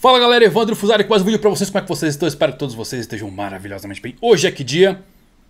Fala galera, Evandro Fusari com mais um vídeo pra vocês, como é que vocês estão? Espero que todos vocês estejam maravilhosamente bem Hoje é que dia?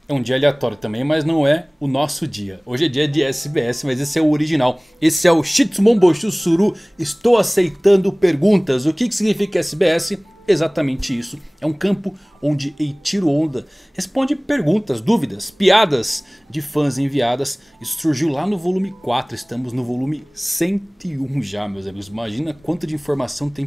É um dia aleatório também, mas não é o nosso dia Hoje é dia de SBS, mas esse é o original Esse é o Shitsumon Suru Estou aceitando perguntas O que, que significa SBS? Exatamente isso. É um campo onde Eiichiro Onda responde perguntas, dúvidas, piadas de fãs enviadas. Isso surgiu lá no volume 4, estamos no volume 101 já meus amigos. Imagina quanto de informação tem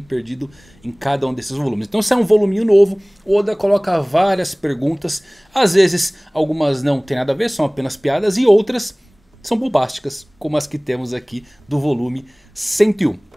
perdido em cada um desses volumes. Então se é um voluminho novo, Oda coloca várias perguntas. Às vezes algumas não tem nada a ver, são apenas piadas e outras são bombásticas, como as que temos aqui do volume 101.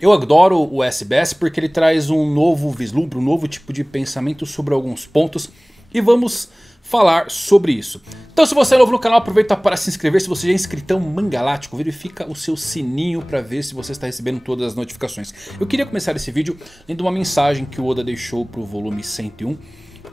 Eu adoro o SBS porque ele traz um novo vislumbre, um novo tipo de pensamento sobre alguns pontos. E vamos falar sobre isso. Então se você é novo no canal, aproveita para se inscrever. Se você já é inscritão Mangalático, verifica o seu sininho para ver se você está recebendo todas as notificações. Eu queria começar esse vídeo lendo uma mensagem que o Oda deixou para o volume 101.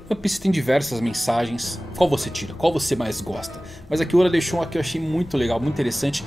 One Piece tem diversas mensagens, qual você tira, qual você mais gosta. Mas aqui o Oda deixou uma que eu achei muito legal, muito interessante.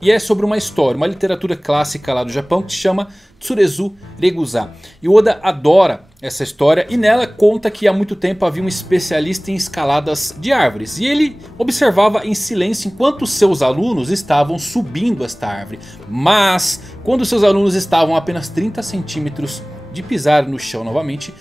E é sobre uma história, uma literatura clássica lá do Japão que se chama Tsurezu Reguza. E Oda adora essa história e nela conta que há muito tempo havia um especialista em escaladas de árvores. E ele observava em silêncio enquanto seus alunos estavam subindo esta árvore. Mas quando seus alunos estavam a apenas 30 centímetros de pisar no chão novamente,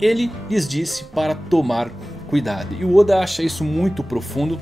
ele lhes disse para tomar cuidado. E o Oda acha isso muito profundo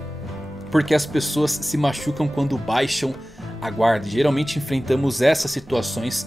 porque as pessoas se machucam quando baixam Aguarde, geralmente enfrentamos essas situações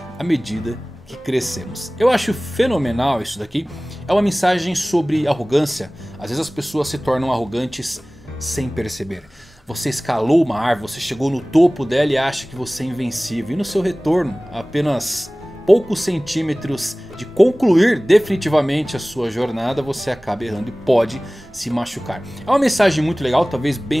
à medida que crescemos. Eu acho fenomenal isso daqui. É uma mensagem sobre arrogância. Às vezes as pessoas se tornam arrogantes sem perceber. Você escalou uma árvore, você chegou no topo dela e acha que você é invencível. E no seu retorno, apenas poucos centímetros de concluir definitivamente a sua jornada, você acaba errando e pode se machucar. É uma mensagem muito legal, talvez bem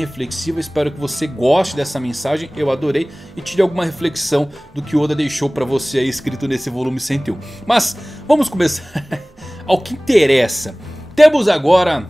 reflexiva, espero que você goste dessa mensagem, eu adorei e tire alguma reflexão do que Oda deixou para você aí escrito nesse volume 101. Mas vamos começar ao que interessa. Temos agora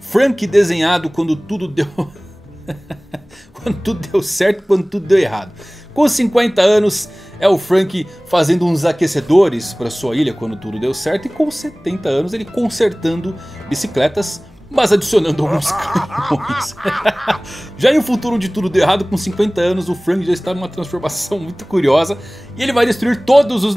Frank desenhado quando tudo deu... quando tudo deu certo quando tudo deu errado. Com 50 anos é o Frank fazendo uns aquecedores para sua ilha quando tudo deu certo. E com 70 anos ele consertando bicicletas mas adicionando alguns canhões. já em um futuro onde tudo deu errado, com 50 anos, o Frank já está numa transformação muito curiosa. E ele vai destruir todos os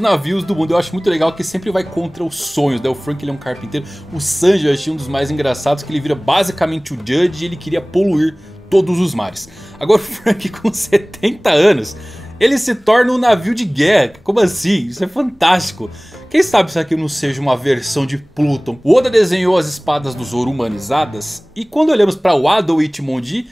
navios do mundo. Eu acho muito legal que sempre vai contra os sonhos. Né? O Frank ele é um carpinteiro. O Sanji eu achei um dos mais engraçados, que ele vira basicamente o Judge e ele queria poluir todos os mares. Agora o Frank com 70 anos ele se torna um navio de guerra. Como assim? Isso é fantástico. Quem sabe isso aqui não seja uma versão de Pluton. O Oda desenhou as espadas do Zoro humanizadas. E quando olhamos para o Ado Ichimonji,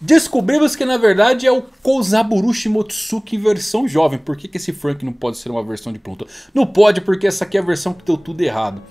descobrimos que na verdade é o Kozaburu Shimotsuki versão jovem. Por que, que esse Frank não pode ser uma versão de Pluton? Não pode porque essa aqui é a versão que deu tudo errado.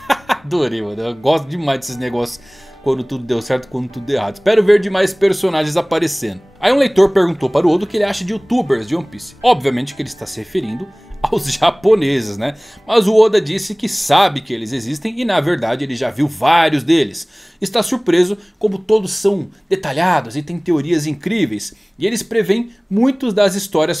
Adorei, mano. Eu gosto demais desses negócios quando tudo deu certo, quando tudo deu errado. Espero ver demais personagens aparecendo. Aí um leitor perguntou para o Odo o que ele acha de youtubers de One Piece. Obviamente que ele está se referindo aos japoneses, né? Mas o Oda disse que sabe que eles existem e na verdade ele já viu vários deles. Está surpreso como todos são detalhados e têm teorias incríveis. E eles preveem muitas das histórias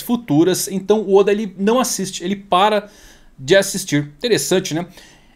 futuras, então o Oda ele não assiste, ele para de assistir. Interessante, né?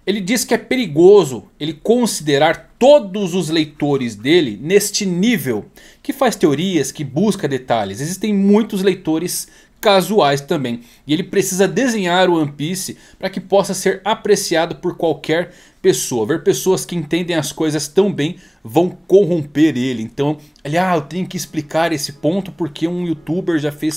Ele diz que é perigoso ele considerar todos os leitores dele neste nível. Que faz teorias, que busca detalhes. Existem muitos leitores casuais também. E ele precisa desenhar o One Piece para que possa ser apreciado por qualquer pessoa. Ver pessoas que entendem as coisas tão bem vão corromper ele. Então, ele, ah, eu tenho que explicar esse ponto porque um youtuber já fez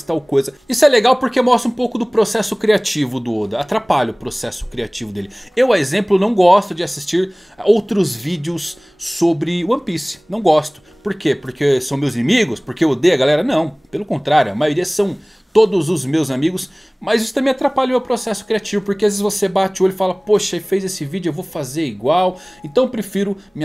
tal coisa. Isso é legal porque mostra um pouco do processo criativo do Oda. Atrapalha o processo criativo dele. Eu, a exemplo, não gosto de assistir outros vídeos sobre One Piece. Não gosto. Por quê? Porque são meus inimigos? Porque eu odeio a galera? Não. Pelo contrário, a maioria são todos os meus amigos. Mas isso também atrapalha o meu processo criativo. Porque às vezes você bate o olho e fala, poxa, fez esse vídeo, eu vou fazer igual. Então eu prefiro me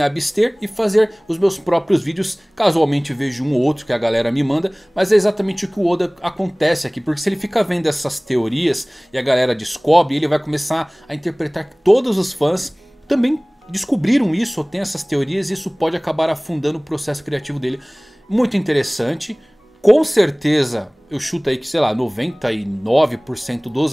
abster e fazer os meus próprios vídeos. Casualmente vejo um ou outro que a galera me manda. Mas é exatamente o que o Oda acontece aqui. Porque se ele fica vendo essas teorias e a galera descobre, ele vai começar a interpretar que todos os fãs também descobriram isso ou tem essas teorias. E isso pode acabar afundando o processo criativo dele. Muito interessante Com certeza eu chuto aí que, sei lá, 99% dos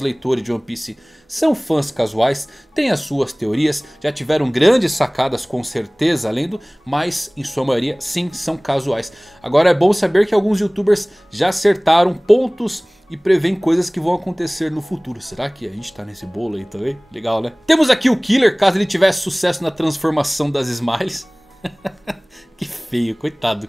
leitores de One Piece são fãs casuais, têm as suas teorias, já tiveram grandes sacadas com certeza lendo, mas em sua maioria sim são casuais. Agora é bom saber que alguns youtubers já acertaram pontos e prevêem coisas que vão acontecer no futuro. Será que a gente tá nesse bolo aí também? Legal né? Temos aqui o Killer, caso ele tivesse sucesso na transformação das Smiles. que feio, coitado do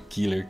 Killer.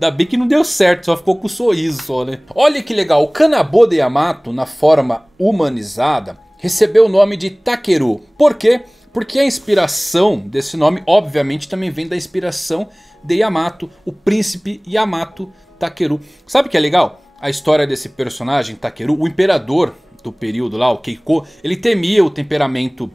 Ainda bem que não deu certo, só ficou com um sorriso só, né? Olha que legal, o Kanabo de Yamato, na forma humanizada, recebeu o nome de Takeru. Por quê? Porque a inspiração desse nome, obviamente, também vem da inspiração de Yamato, o príncipe Yamato Takeru. Sabe o que é legal? A história desse personagem, Takeru, o imperador do período lá, o Keiko, ele temia o temperamento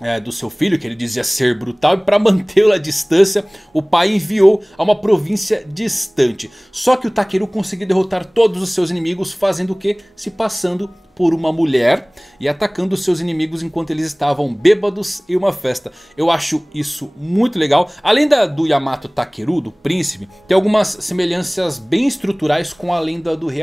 é, do seu filho, que ele dizia ser brutal, e para mantê-lo à distância, o pai enviou a uma província distante. Só que o Takeru conseguiu derrotar todos os seus inimigos, fazendo o que? Se passando por uma mulher e atacando seus inimigos enquanto eles estavam bêbados em uma festa. Eu acho isso muito legal. Além da, do Yamato Takeru, do príncipe, tem algumas semelhanças bem estruturais com a lenda do rei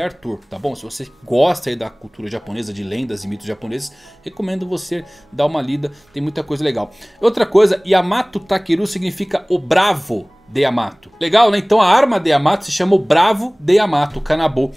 Arthur, tá bom? Se você gosta da cultura japonesa, de lendas e mitos japoneses, recomendo você dar uma lida, tem muita coisa legal. Outra coisa, Yamato Takeru significa o bravo de Yamato. Legal, né? Então a arma de Yamato se chama o bravo de Yamato, Kanabo.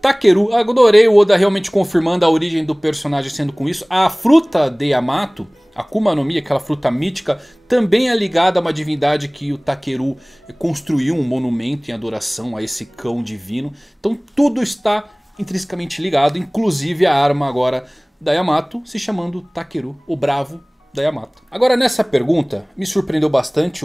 Takeru, adorei o Oda realmente confirmando a origem do personagem sendo com isso. A fruta de Yamato, a Kuma no Mi, aquela fruta mítica, também é ligada a uma divindade que o Takeru construiu um monumento em adoração a esse cão divino. Então tudo está intrinsecamente ligado, inclusive a arma agora da Yamato se chamando Takeru, o bravo da Yamato. Agora nessa pergunta, me surpreendeu bastante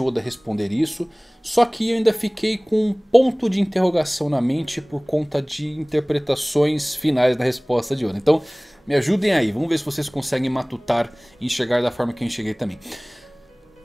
Oda responder isso, só que eu ainda fiquei com um ponto de interrogação na mente por conta de interpretações finais da resposta de Oda. Então me ajudem aí, vamos ver se vocês conseguem matutar e enxergar da forma que eu enxerguei também.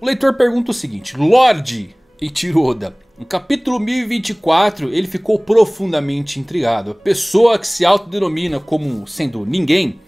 O leitor pergunta o seguinte, Lorde Eiichiro Oda, no capítulo 1024 ele ficou profundamente intrigado. A pessoa que se autodenomina como sendo ninguém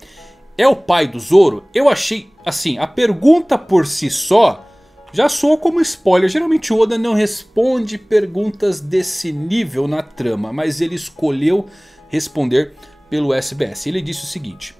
é o pai do Zoro? Eu achei, assim, a pergunta por si só já soa como spoiler. Geralmente o Oda não responde perguntas desse nível na trama, mas ele escolheu responder pelo SBS. Ele disse o seguinte.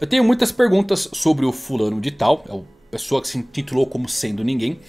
Eu tenho muitas perguntas sobre o fulano de tal, é a pessoa que se intitulou como sendo ninguém.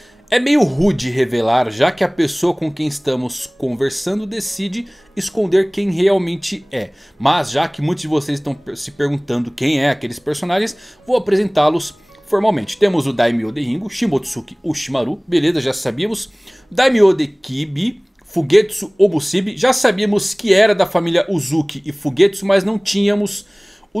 É meio rude revelar, já que a pessoa com quem estamos conversando decide esconder quem realmente é. Mas já que muitos de vocês estão se perguntando quem é aqueles personagens, vou apresentá-los formalmente. Temos o Daimyo de Ringo, Shimotsuki Ushimaru, beleza, já sabíamos. Daimyo de Kibi, Fugetsu Obusibi, já sabíamos que era da família Uzuki e Fugetsu, mas não tínhamos o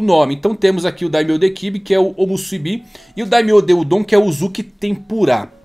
nome. Então temos aqui o Daimyo de Kibi, que é o Obusibi, e o Daimyo de Udon, que é o Uzuki Tempura.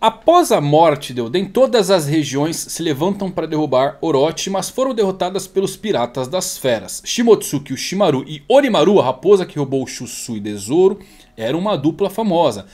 Após a morte de Oden, todas as regiões se levantam para derrubar Orochi, mas foram derrotadas pelos piratas das feras. Shimotsuki, o Shimaru e Onimaru, a raposa que roubou Shusui Tesouro, eram uma dupla famosa.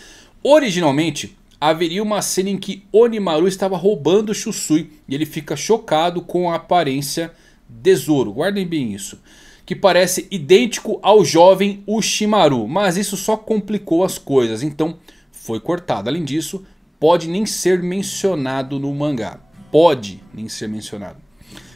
Originalmente, haveria uma cena em que Onimaru estava roubando Shusui e ele fica chocado com a aparência de Zoro. Guardem bem isso. Que parece idêntico ao jovem Ushimaru, mas isso só complicou as coisas, então foi cortado. Além disso, pode nem ser mencionado no mangá. Pode nem ser mencionado.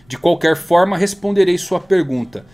De qualquer forma, responderei sua pergunta.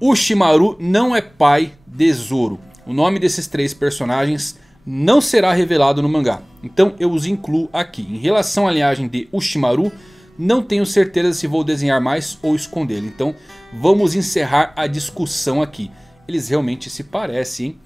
Ushimaru não é pai de Zoro. O nome desses três personagens não será revelado no mangá. Então eu os incluo aqui. Em relação à linhagem de Ushimaru, não tenho certeza se vou desenhar mais ou escondê-lo. Então vamos encerrar a discussão aqui. Eles realmente se parecem, hein?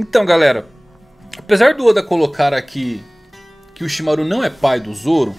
Então galera, apesar do Oda colocar aqui que o Shimaru não é pai do Zoro,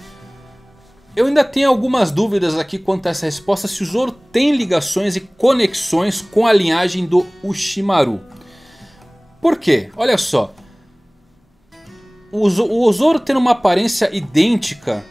eu ainda tenho algumas dúvidas aqui quanto a essa resposta se o Zoro tem ligações e conexões com a linhagem do Ushimaru. Por quê? Olha só. O Zoro tendo uma aparência idêntica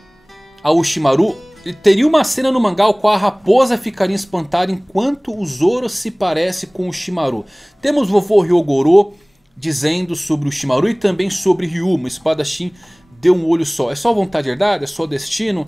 ao Ushimaru, teria uma cena no mangá qual a raposa ficaria espantada enquanto o Zoro se parece com o Shimaru. Temos vovô Ryogoro dizendo sobre o Shimaru e também sobre Ryu, uma espadachim deu um olho só. É só vontade herdada? É só destino?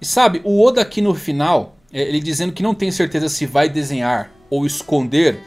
E sabe, o Oda aqui no final, é, ele dizendo que não tem certeza se vai desenhar ou esconder,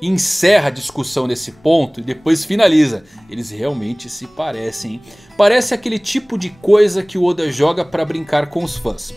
encerra a discussão nesse ponto e depois finaliza. Eles realmente se parecem. Parece aquele tipo de coisa que o Oda joga para brincar com os fãs.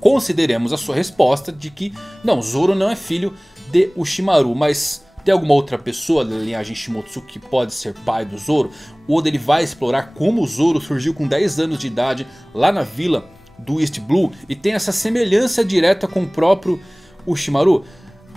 consideremos a sua resposta de que não, Zoro não é filho de Ushimaru, mas tem alguma outra pessoa da linhagem Shimotsuki que pode ser pai do Zoro? Oda ele vai explorar como o Zoro surgiu com 10 anos de idade lá na vila do East Blue e tem essa semelhança direta com o próprio Ushimaru.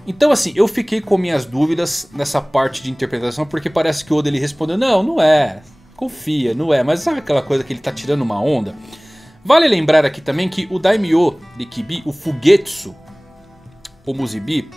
Então assim, eu fiquei com minhas dúvidas nessa parte de interpretação porque parece que o Oda ele respondeu não, não é, confia, não é, mas sabe aquela coisa que ele tá tirando uma onda? Vale lembrar aqui também que o Daimyo de Kibi, o Fugetsu, o Muzibi,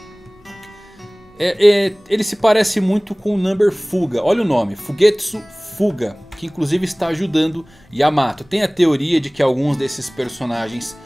é, é, ele se parece muito com o Number Fuga. Olha o nome, Fugetsu Fuga, que inclusive está ajudando Yamato. Tem a teoria de que alguns desses personagens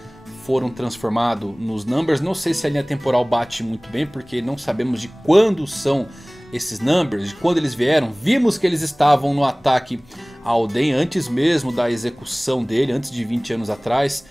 foram transformados nos Numbers. Não sei se a linha temporal bate muito bem, porque não sabemos de quando são esses Numbers, de quando eles vieram. Vimos que eles estavam no ataque ao Den antes mesmo da execução dele, antes de 20 anos atrás.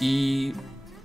E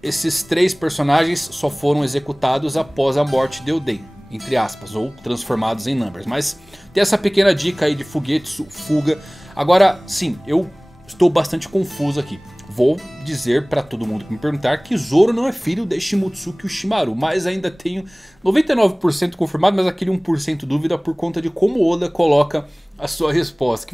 esses três personagens só foram executados após a morte de Oden, entre aspas, ou transformados em Numbers. Mas tem essa pequena dica aí de Fugetsu, fuga. Agora, sim, eu estou bastante confuso aqui. Vou dizer para todo mundo que me perguntar que Zoro não é filho de Shimotsuki Ushimaru. Mas ainda tenho 99% confirmado, mas aquele 1% dúvida por conta de como Oda coloca a sua resposta. Que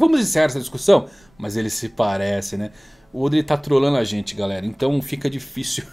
vamos encerrar essa discussão? Mas ele se parece, né? O Oda tá trolando a gente, galera. Então fica difícil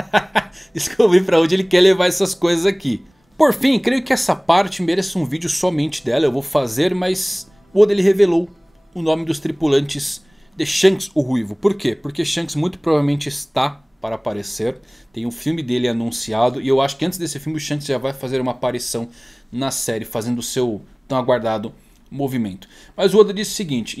descobrir para onde ele quer levar essas coisas aqui. Por fim, creio que essa parte mereça um vídeo somente dela. Eu vou fazer, mas o Oda ele revelou o nome dos tripulantes de Shanks o Ruivo. Por quê? Porque Shanks muito provavelmente está para aparecer. Tem um filme dele anunciado. E eu acho que antes desse filme o Shanks já vai fazer uma aparição na série. Fazendo o seu tão aguardado movimento. Mas o Oda disse o seguinte.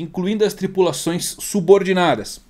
Incluindo as tripulações subordinadas.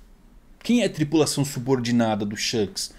Quem é a tripulação subordinada do Shanks?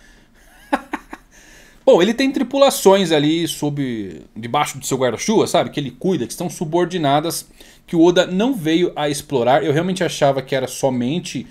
Bom, ele tem tripulações ali sob debaixo do seu guarda-chuva, sabe? Que ele cuida, que estão subordinadas, que o Oda não veio a explorar. Eu realmente achava que era somente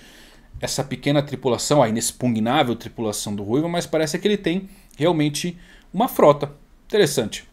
essa pequena tripulação, a inexpugnável tripulação do Ruivo, mas parece que ele tem realmente uma frota. Interessante.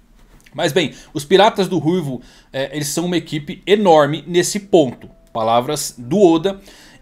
Mas bem, os Piratas do Ruivo, é, eles são uma equipe enorme nesse ponto. Palavras do Oda.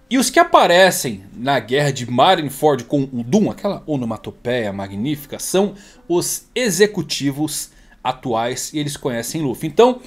E os que aparecem na guerra de Marineford com o Doom, aquela onomatopeia magnífica, são os executivos atuais e eles conhecem Luffy. Então,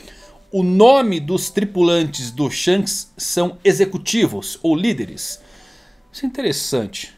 o nome dos tripulantes do Shanks são executivos ou líderes. Isso é interessante.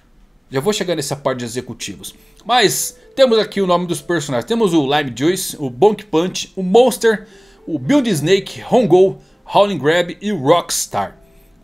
Já vou chegar nessa parte de executivos. Mas temos aqui o nome dos personagens. Temos o Lime Juice, o Bonk Punch, o Monster, o Build Snake, Hongo, Howling Grab e o Rockstar.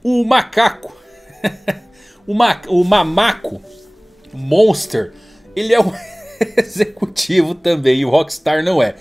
O macaco o, ma o Mamaco Monster, ele é um executivo também, e o Rockstar não é.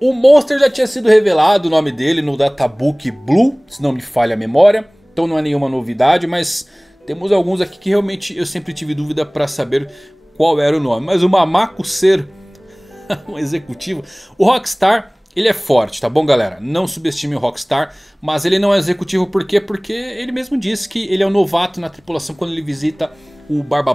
O Monster já tinha sido revelado o nome dele no Databook Blue, se não me falha a memória. Então não é nenhuma novidade, mas temos alguns aqui que realmente eu sempre tive dúvida para saber qual era o nome. Mas o Mamaco ser um executivo... O Rockstar ele é forte, tá bom galera? Não subestime o Rockstar, mas ele não é executivo por quê? Porque ele mesmo disse que ele é um novato na tripulação quando ele visita o Barba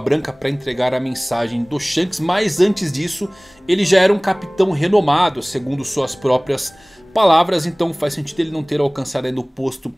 Branca para entregar a mensagem do Shanks. Mas antes disso, ele já era um capitão renomado, segundo suas próprias palavras. Então faz sentido ele não ter alcançado ainda o posto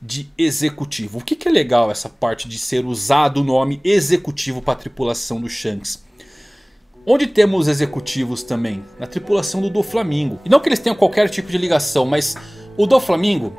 de executivo. O que, que é legal essa parte de ser usado o nome executivo para a tripulação do Shanks? Onde temos executivos também? Na tripulação do Doflamingo. E não que eles tenham qualquer tipo de ligação, mas o Doflamingo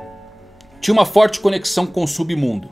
tinha uma forte conexão com o submundo.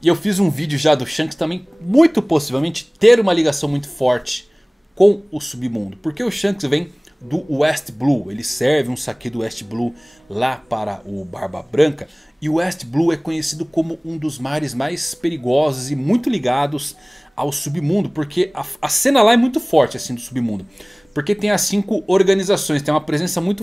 E eu fiz um vídeo já do Shanks também, muito possivelmente, ter uma ligação muito forte com o submundo. Porque o Shanks vem do West Blue, ele serve um saque do West Blue lá para o Barba Branca. E o West Blue é conhecido como um dos mares mais perigosos e muito ligados ao submundo, porque a, a cena lá é muito forte assim do submundo. Porque tem as cinco organizações, tem uma presença muito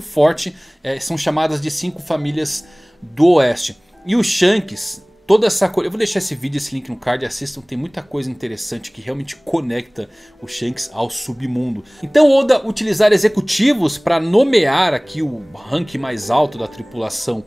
forte, é, são chamadas de cinco famílias do oeste. E o Shanks, toda essa coisa, eu vou deixar esse vídeo, esse link no card, assistam, tem muita coisa interessante que realmente conecta o Shanks ao submundo. Então Oda utilizar executivos para nomear aqui o rank mais alto da tripulação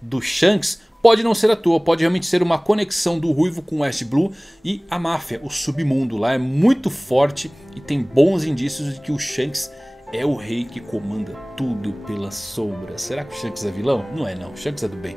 do Shanks Pode não ser à toa, pode realmente ser uma conexão do Ruivo com West Blue e a máfia, o submundo lá é muito forte e tem bons indícios de que o Shanks é o rei que comanda tudo pelas sombras. Será que o Shanks é vilão? Não é não, o Shanks é do bem.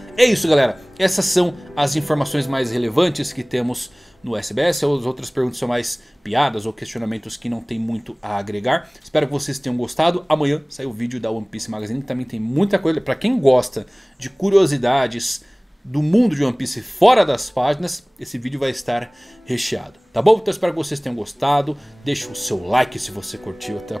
É isso galera, essas são as informações mais relevantes que temos no SBS. As outras perguntas são mais piadas ou questionamentos que não tem muito a agregar. Espero que vocês tenham gostado. Amanhã sai o vídeo da One Piece Magazine que também tem muita coisa. Para quem gosta de curiosidades do mundo de One Piece fora das páginas, esse vídeo vai estar recheado. Tá bom? Então espero que vocês tenham gostado. Deixa o seu like se você curtiu. Até a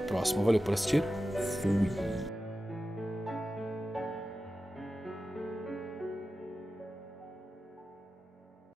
próxima. Valeu por assistir. Fui.